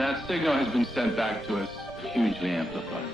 That signal has been sent back to us, hugely amplified.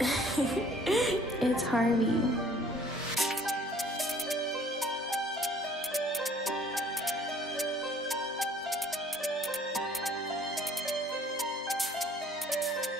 it's Harvey.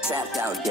Zapped out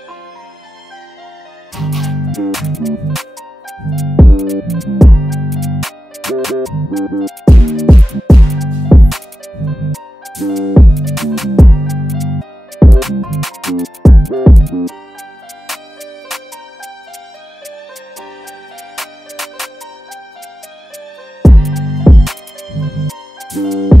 Thank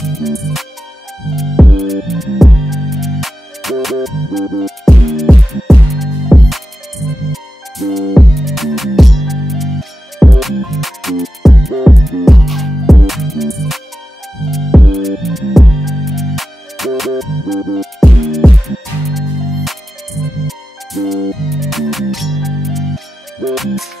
Thank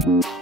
again.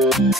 That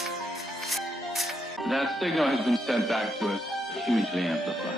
signal has been sent back to us, hugely amplified.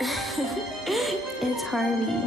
it's Harvey.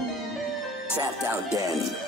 Zapped out again.